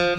They're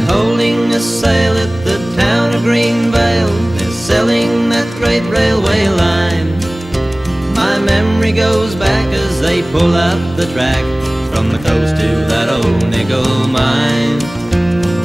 holding a sale at the town of Greenvale. They're selling that great railway line. My memory goes back as they pull up the track from the coast to that old nickel mine.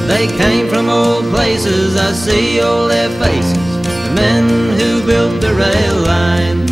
They came from old places, I see all their faces, men who built the rail line.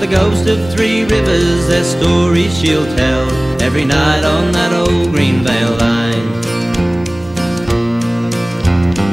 The ghost of Three Rivers, their story she'll tell every night on that old Greenvale line.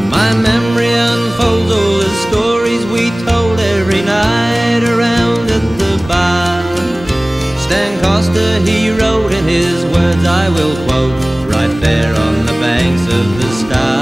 My memory unfolds all the stories we told every night around at the bar. Stan Coster, he wrote in his words, I will quote, right there on the banks of the Star.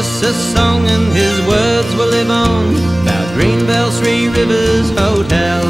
Us a song and his words will live on about Greenvale Three Rivers Hotel.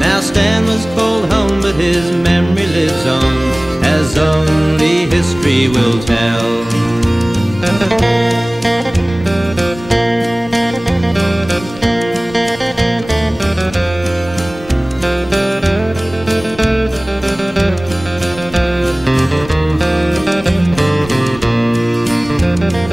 Now Stan was called home, but his memory lives on, as only history will tell.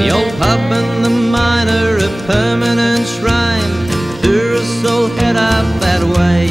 The old pub and the miner, a permanent shrine. Tourists all head up that way.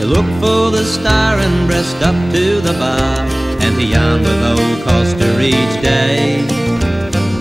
To look for the star and breast up to the bar, and to yarn with old Coster each day.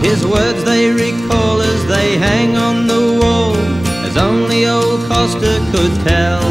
His words they recall as they hang on the wall, as only old Coster could tell.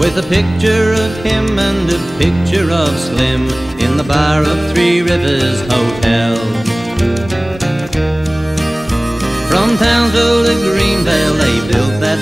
With a picture of him and a picture of Slim in the bar of Three Rivers Hotel.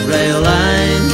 Rail line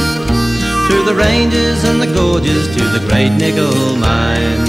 Through the ranges and the gorges to the great nickel mine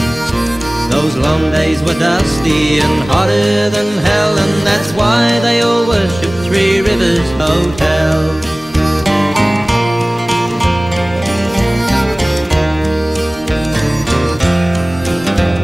Those long days were dusty and hotter than hell And that's why they all worship Three Rivers Hotel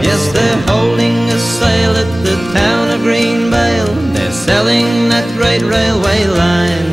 Yes, they're holding a sale at the town of Greenvale. They're selling that great railway line.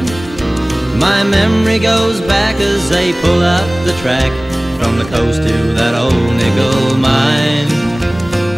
My memory goes back as they pull up the track from the coast to that old nickel mine.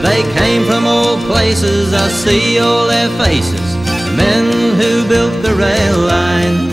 They came from all places, I see all their faces, men who built the rail line.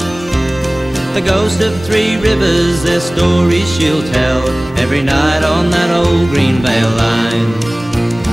The ghost of Three Rivers, their stories she'll tell every night on that old Greenvale line.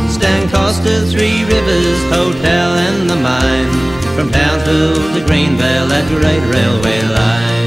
Stan Coster, Three Rivers Hotel and the mine. From Townsville to Greenvale, that great railway line.